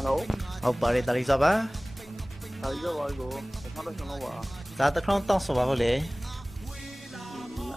ဟယ်လိုဟုတ်ပါတယ်တာလီစာပါဒါပြောပါကိုကျွန်တော်တို့ကျွန်တော်ပါဒါတခေါင်းတောင်းဆိုပါဟုတ်လေ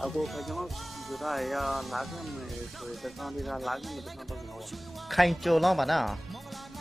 အခုကျွန်တော်ယူရရလာခဲ့မယ်ဆိုရင်တခါလေးလာခဲ့မယ်ကျွန်တော်တို့ကျွန်တော်ခိုင်ကျော်လောင်းပါနော်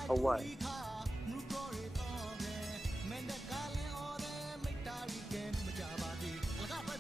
ဟုတ်ဝိုင်း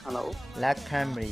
ဟယ်လိုလက်ကမ်မရီ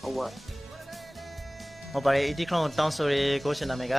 ဟုတ်ဝိုင်းဟုတ်ပါတယ်အဒီခေါင်းတောင်းဆိုရကိုရှင်နာမည်က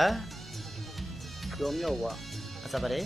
ကျော်မြောက်ပါအစပါတယ်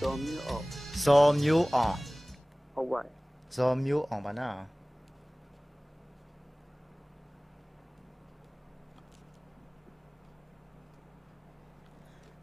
ကျော်မြောက်ဇော်မျိုးအောင်ဟုတ်ဝိုင်းဇော်မျိုးအောင်ပါနော်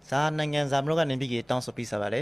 ဇာနိုင်ငံဇာမလို့ကနေပြီးတောင်းဆိုပြီးစားပါလေ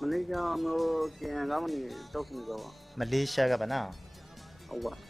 မလေးရှားမျိုးကျန်ကမနေတောက်နေတော့မလေးရှားကပါနော်ဟုတ်ဝို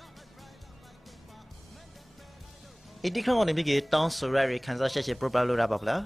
အဒီခေါင်းကနေပြီးတောင်းဆိုရရခန်းစားချက်ချက် proper လို့ရပါဗလား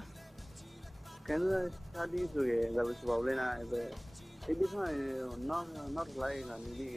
ကန်ဆာရှာဒီဆိုရင်ဒါပဲဆိုပါဦးလဲနာပဲဒီဒီဖိုင်နော်နော်လိုက်ကနေပြီး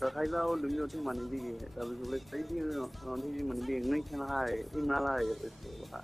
တော့ခိုင်လာလူမျိုးတင်မှနေပြီးဒါပဲဆိုလဲစိတ်ကြီးတော့ဒီမှနေပြီးငိမ့်ချလာရဲအိမ်မလာရဲဆိုပါ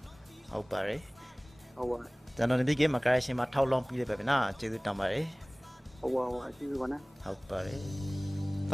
ဟုတ်ပါတယ်ဟုတ်ပါကျွန်တော်နေပြီးမကရရှင်မှာထောက်လောင်းပြီးတယ်ပဲနော်ကျေးဇူးတောင်းပါတယ်ဟုတ်ပါဟုတ်အရှိပါနော်ဟုတ်ပါတယ်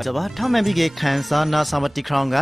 ။ကြပါထောင်းမန်ပြီးကခန်းစားနာသမတိခေါင်ကခ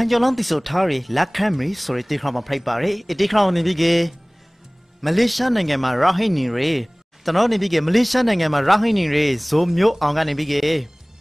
န်းကျော်လုံးတိဆိုထားရီလက်ခံမီဆိုရတိခေါင်မှာဖိုက်ပါရယ်အတိခေါင်နေပြီးကမလေးရှားနိုင်ငံမှာရာဟိနီရီကျွန်တော်နေပြီးကမလေးရှားနိုင်ငံမှာရာဟိနီရီဇိုမျိုးအောင်ကနေပြီးက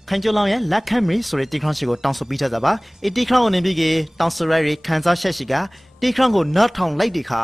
ခန်းကျော်လုံးရဲ့လက်ခံမီဆိုရတိခေါင်ရှိကိုတောင်းဆိုပြီးထားတာပါအတိခေါင်နေပြီးကတောင်းဆိုရရီခန်းစားချက်ရှိကတိခေါင်ကိုနောက်ထောင်လိုက်ဒီခါ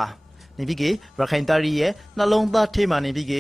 နေပြီးကရခိုင်တာရီရဲ့နှလုံးသားထဲမှာနေပြီးက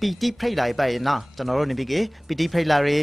ပီတိဖိတ်လာပဲနော်ကျွန်တော်တို့နေပြီးကပီတိဖိတ်လာရေ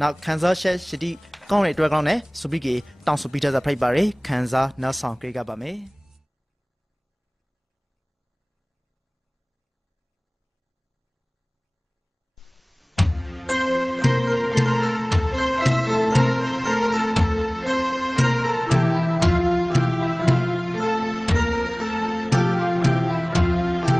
နောက်ခန်းစားချက်ရှိတိ ကောင်းတဲ့အတွက်ကောင်းတဲ့ဆိုပြီးကတောင်းဆိုပြီးတဲ့ဖိတ်ပါရယ်ခန်းစားနောက်ဆောင်ကြိတ်ကပါမယ်